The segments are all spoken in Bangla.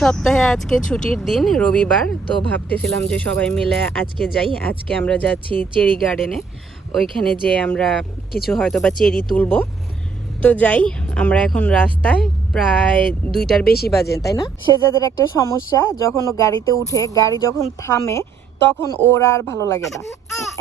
সপ্তাহে আজকে ছুটির দিন, রবিবার। তো ভাবতেছিলাম যে সবাই মিলে আজকে যাই। আজকে আমরা যাচ্ছি চেরি গার্ডেনে। ওইখানে যে আমরা কিছু হয়তো বা চেরি তুলবো। তো যাই, আমরা এখন রাস্তায় প্রায় দুইটার বেশি বাজে, তাই না? সে যাদের একটা সমস্যা, যখন ও গাড়িতে উঠে, গাড়ি যখন থামে, তখন ওর আর ভালো লাগে না।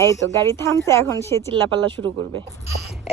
এই তো, গাড়ি থামছে এখন সে চিল্লাপাল্লা শুরু করবে।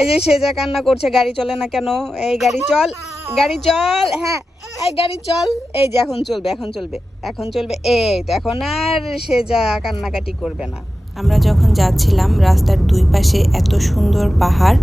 এই যে সে যা কান্না করছে, গাড়ি চলে না কেন? এই গাড়ি চল। গাড়ি চল হ্যাঁ। এই গাড়ি চল। এই যে এখন চলবে এখন চলবে এখন চলবে। এই তো, এখন আর সে যা কান্নাকাটি করবে না। আমরা যখন যাচ্ছিলাম রাস্তার দুই পাশে এত সুন্দর পাহাড়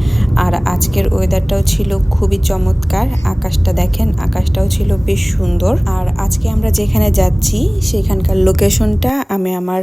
আর আজকের ওয়েদারটাও ছিল খুবই চমৎকার। আকাশটা দেখেন আকাশটাও ছিল বেশ সুন্দর। আর আজকে আমরা যেখানে যাচ্ছি সেখানকার লোকেশনটা আমি আমার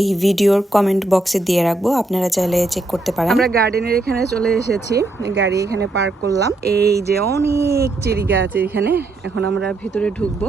এই ভিডিওর কমেন্ট বক্সে দিয়ে রাখব। আপনারা চাইলে চেক করতে পারেন। আমরা গার্ডেনের এখানে চলে এসেছি। গাড়ি এখানে পার্ক করলাম। এই যে অনেক চেরি গাছ এখানে। এখন আমরা ভিতরে ঢুকবো।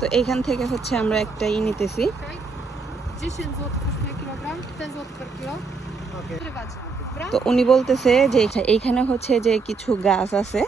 তো এখান থেকে হচ্ছে আমরা একটা ই নিতেছি। তো উনি বলতেছে যে এইখা- এইখানে হচ্ছে যে কিছু গাছ আছে,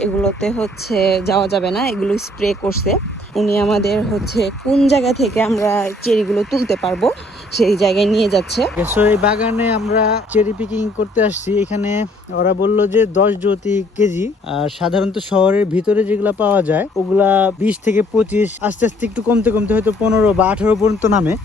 এগুলোতে হচ্ছে যাওয়া যাবে না, এগুলো স্প্রে করছে। উনি আমাদের হচ্ছে কোন জায়গা থেকে আমরা চেরিগুলো তুলতে পারব, সেই জায়গায় নিয়ে যাচ্ছে। এই বাগানে আমরা চেরি পিকিং করতে আসছি। এখানে ওরা বলল যে দশ জ্যোতি কেজি, আর সাধারণত শহরের ভিতরে যেগুলো পাওয়া যায়, ওগুলা বিশ থেকে পঁচিশ, আস্তে আস্তে একটু কমতে কমতে হয়তো পনেরো বা আঠারো পর্যন্ত নামে।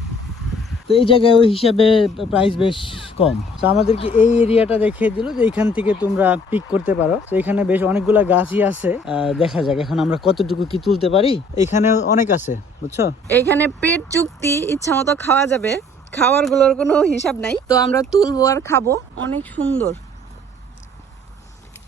তো এই জায়গায় ওই হিসাবে প্রাইস বেশ কম। তো আমাদেরকে এই এরিয়াটা দেখিয়ে দিল যে এখান থেকে তোমরা পিক করতে পারো। তো এখানে বেশ অনেকগুলা গাছই আছে। দেখা যাক এখন আমরা কতটুকু কি তুলতে পারি। এখানে অনেক আছে, বুঝছ? এইখানে পেট চুক্তি ইচ্ছা মতো খাওয়া যাবে। খাওয়ারগুলোর কোনো হিসাব নাই। তো আমরা তুলবো আর খাব। অনেক সুন্দর।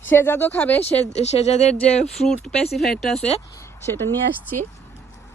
সেজাদও খাবে। সে- সেজাদের যে ফ্রুট প্যাসিফাইডটা আছে, সেটা নিয়ে আসছি।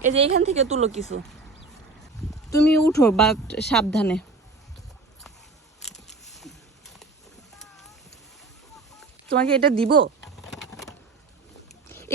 এই যে এখান থেকে তুলো কিছু। তুমি উঠো বাট সাবধানে। তোমাকে এটা দিব?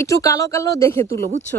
একটু কালো কালো দেখে তুলো বুঝছ?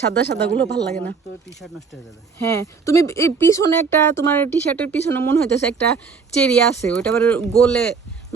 সাদা সাদা গুলো ভালো লাগে না। তো টি শার্ট নষ্ট হয়ে যাবে। হ্যাঁ তুমি পিছনে একটা তোমার টি শার্টের পিছনে মনে হইতেছে একটা চেরি আছে ওইটা আবার গোলে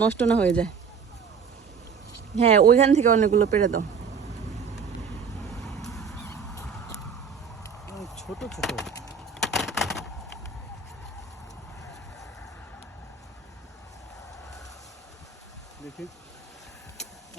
নষ্ট না হয়ে যায়। হ্যাঁ ওইখান থেকে অনেকগুলো পেরে দাও। ছোট ছোট।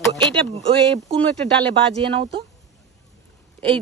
তো এটা কোনো একটা ডালে বাজিয়ে নাও তো। এই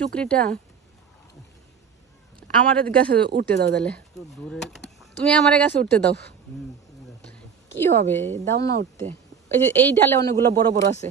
টুকরিটা। আমার গাছে উঠতে দাও তাহলে। তুমি আমার গাছে উঠতে দাও। কি হবে? দাও না উঠতে। ওই যে এই ডালে অনেকগুলো বড় বড় আছে।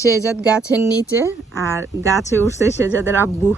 শেজাদ গাছের নিচে আর গাছে উঠছে শেজাদের আব্বু।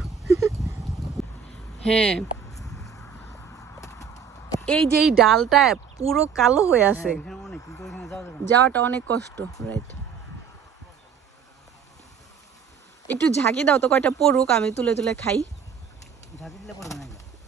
হ্যাঁ। এই যে এই ডালটা পুরো কালো হয়ে আছে। হ্যাঁ, না। যাওয়াটা অনেক কষ্ট রাইট একটু ঝাঁকি দাও তো কয়টা পড়ুক আমি তুলে তুলে খাই।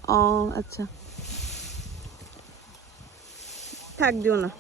ও আচ্ছা। থাক দিও না।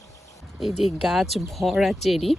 এই যে গাছ ভরা চেরি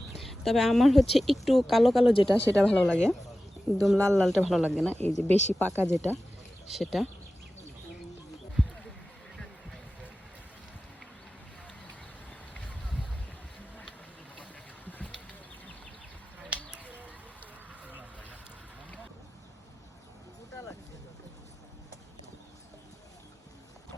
তবে আমার হচ্ছে একটু কালো কালো যেটা সেটা ভালো লাগে। একদম লাল লালটা ভালো লাগে না। এই যে বেশি পাকা যেটা সেটা।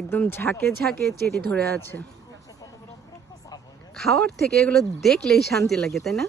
একদম ঝাঁকে ঝাঁকে চেরি ধরে আছে। খাওয়ার থেকে এগুলো দেখলেই শান্তি লাগে, তাই না?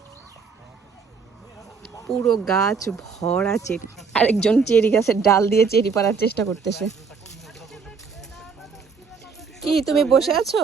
পুরো গাছ ভরা চেরি। আরেকজন চেরি গাছের ডাল দিয়ে চেরি পাড়ার চেষ্টা করতেছে। কি, তুমি বসে আছো?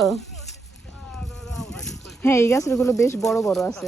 হ্যাঁ এই গাছেরগুলো বেশ বড় বড় আছে।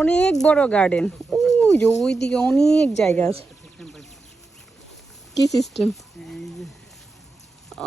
অনেক বড় গার্ডেন। ওই যে ওইদিকে অনেক জায়গা আছে। কি সিস্টেম?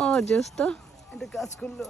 ও জোস্ত এটা কাজ করলে।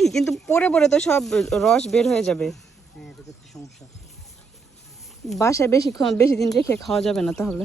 এই কিন্তু পরে পরে তো সব রস বের হয়ে যাবে। হ্যাঁ এটা তো সমস্যা। বাসায় বেশিক্ষণ বেশি দিন রেখে খাওয়া যাবে না তাহলে।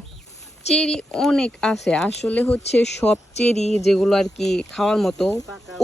চেরি অনেক আছে আসলে হচ্ছে সব চেরি যেগুলো আর কি খাওয়ার মতো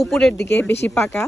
উপরের দিকে বেশি পাকা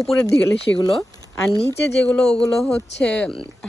উপরের দিকে সেগুলো। আর নিচে যেগুলো ওগুলো হচ্ছে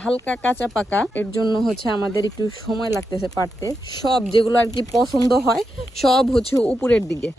হালকা কাঁচা পাকা। এর জন্য হচ্ছে আমাদের একটু সময় লাগতেছে পারতে সব যেগুলো আর কি পছন্দ হয় সব হচ্ছে উপরের দিকে।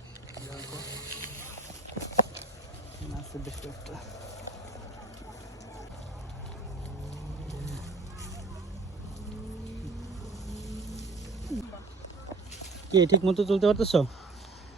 ঠিক মতো তুলতে পারতেছো?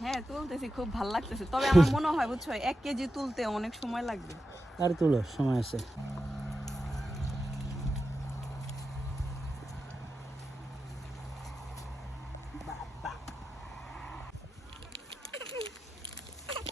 হ্যাঁ তুলতেছি খুব ভালো লাগতেছে। তবে আমার মনে হয় বুঝছ এক কেজি তুলতে অনেক সময় লাগবে। আর তুলো, সময় আছে।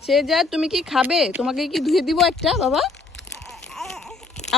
সে যা, তুমি কি খাবে? তোমাকে কি ধুয়ে দিব একটা, বাবা?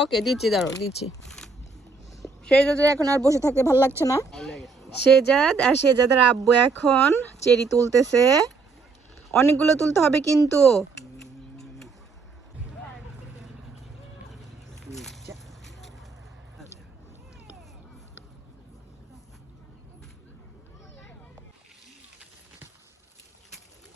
ওকে, দিচ্ছি দাঁড়ো দিচ্ছি। শেজাদের এখন আর বসে থাকতে ভালো লাগছে না। শেজাদ আর শেজাদের আব্বু এখন চেরি তুলতেছে। অনেকগুলো তুলতে হবে কিন্তু।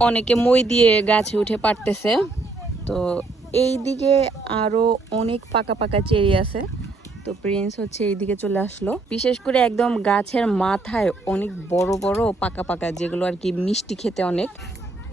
অনেকে মই দিয়ে গাছে উঠে পারতেছে। তো এই দিকে আরও অনেক পাকা পাকা চেরি আছে। তো প্রিন্স হচ্ছে এইদিকে চলে আসলো। বিশেষ করে একদম গাছের মাথায় অনেক বড় বড় পাকা পাকা যেগুলো আর কি মিষ্টি খেতে অনেক।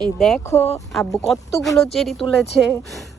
এই দেখো আব্বু কতগুলো চেরি তুলেছে।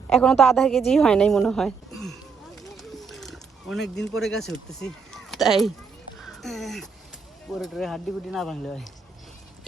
এখনও তো আধা কেজি হয় নাই মনে হয়। অনেক দিন পরে গাছে উঠতেছি। তাই। পরে টরে হাড্ডি গুড্ডি না ভাঙলে হয়।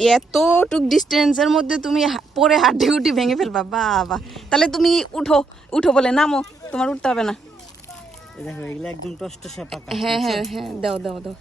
এতটুক ডিস্টেন্সের মধ্যে তুমি হা- পরে হাড্ডি গুটি ভেঙে ফেলবা বাবা। তাহলে তুমি উঠো উঠো বলে নামো তোমার উঠতে হবে না। দেখো এগুলো একদম টসটসা পাকা হ্যাঁ হ্যাঁ হ্যাঁ দাও দাও দাও।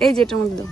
এই যে এটার মধ্যে দাও।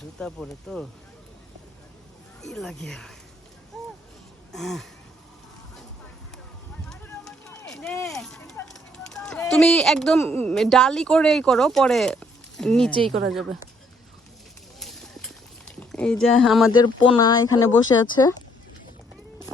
জুতা পরে তো। ই লাগে? তুমি একদম ডালি করেই করো, পরে নিচেই করা যাবে। এই যে আমাদের পোনা এখানে বসে আছে,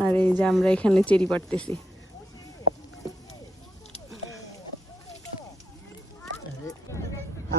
আর এই যে আমরা এখানে চেরি পাড়তেছি।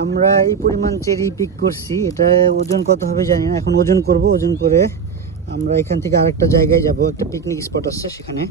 আমরা এই পরিমাণ চেরি পিক করছি, এটা ওজন কত হবে জানি না, এখন ওজন করব, ওজন করে আমরা এখান থেকে আরেকটা জায়গায় যাব। একটা পিকনিক স্পট আছে সেখানে।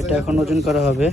এটা এখন ওজন করা হবে।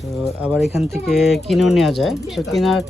সো আবার এখান থেকে কিনেও নেওয়া যায়। সো কেনার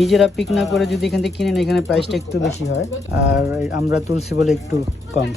নিজেরা পিক না করে যদি এখান থেকে কিনে নেয় এখানে প্রাইসটা একটু বেশি হয়। আর আমরা তুলসি বলে একটু কম।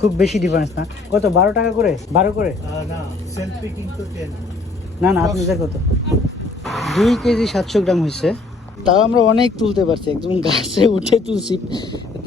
খুব বেশি ডিফারেন্স না। কত? বারো টাকা করে? বারো করে? না না আপনাদের কত দুই কেজি সাতশো গ্রাম হয়েছে তাও আমরা অনেক তুলতে পারছি। একদম গাছে উঠে তুলছি।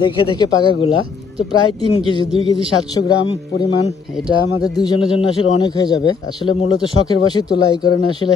দেখে দেখে পাকাগুলা। তো প্রায় তিন কেজি, দুই কেজি সাতশো গ্রাম পরিমাণ। এটা আমাদের দুইজনের জন্য আসলে অনেক হয়ে যাবে। আসলে মূলত শখের বসে তোলা, এই কারণে আসলে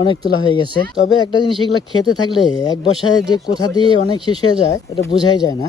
অনেক তোলা হয়ে গেছে। তবে একটা জিনিস এগুলো খেতে থাকলে এক বসায় যে কোথা দিয়ে অনেক শেষ হয়ে যায়, এটা বোঝাই যায় না।